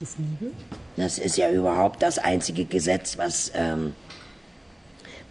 Das Liebe? Das ist ja überhaupt das einzige Gesetz, was, ähm,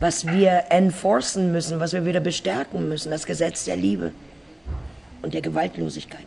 was wir enforcen müssen, was wir wieder bestärken müssen, das Gesetz der Liebe und der Gewaltlosigkeit.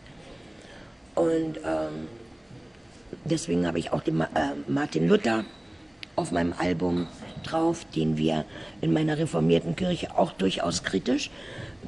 Und ähm, deswegen habe ich auch den Ma äh, Martin Luther auf meinem Album drauf, den wir in meiner reformierten Kirche auch durchaus kritisch,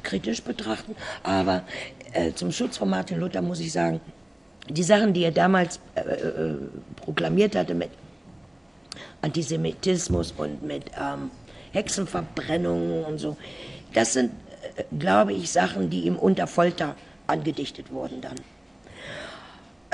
kritisch betrachten. Aber äh, zum Schutz von Martin Luther muss ich sagen, die Sachen, die er damals äh, äh, proklamiert hatte mit Antisemitismus und mit ähm, Hexenverbrennungen und so, das sind, äh, glaube ich, Sachen, die ihm unter Folter angedichtet wurden dann.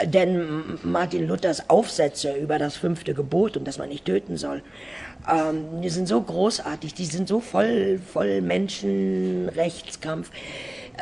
Denn Martin Luthers Aufsätze über das fünfte Gebot und dass man nicht töten soll, ähm, die sind so großartig, die sind so voll, voll Menschenrechtskampf.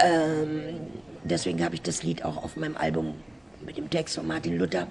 Ähm, deswegen habe ich das Lied auch auf meinem Album mit dem Text von Martin Luther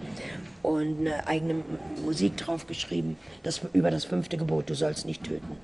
und eine eigene Musik drauf geschrieben, das, über das fünfte Gebot, du sollst nicht töten.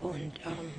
Und ähm,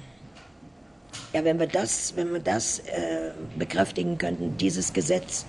ja, wenn wir das, wenn wir das äh, bekräftigen könnten, dieses Gesetz,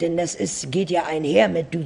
denn das ist, geht ja einher mit, du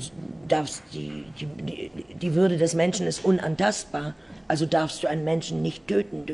darfst, die, die, die Würde des Menschen ist unantastbar, also darfst du einen Menschen nicht töten.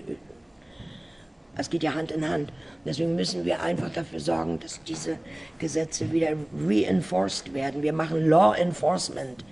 Das geht ja Hand in Hand. Deswegen müssen wir einfach dafür sorgen, dass diese Gesetze wieder reinforced werden. Wir machen Law Enforcement.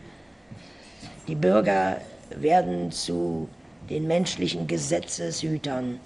Die Bürger werden zu den menschlichen Gesetzeshütern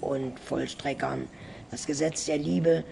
und Vollstreckern. Das Gesetz der Liebe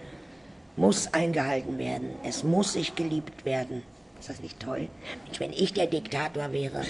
muss eingehalten werden. Es muss sich geliebt werden. Ist das nicht toll? Mensch, wenn ich der Diktator wäre.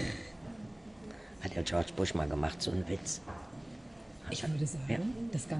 Hat ja George Bush mal gemacht, so einen Witz. Ich würde sagen, Ja. das Ganze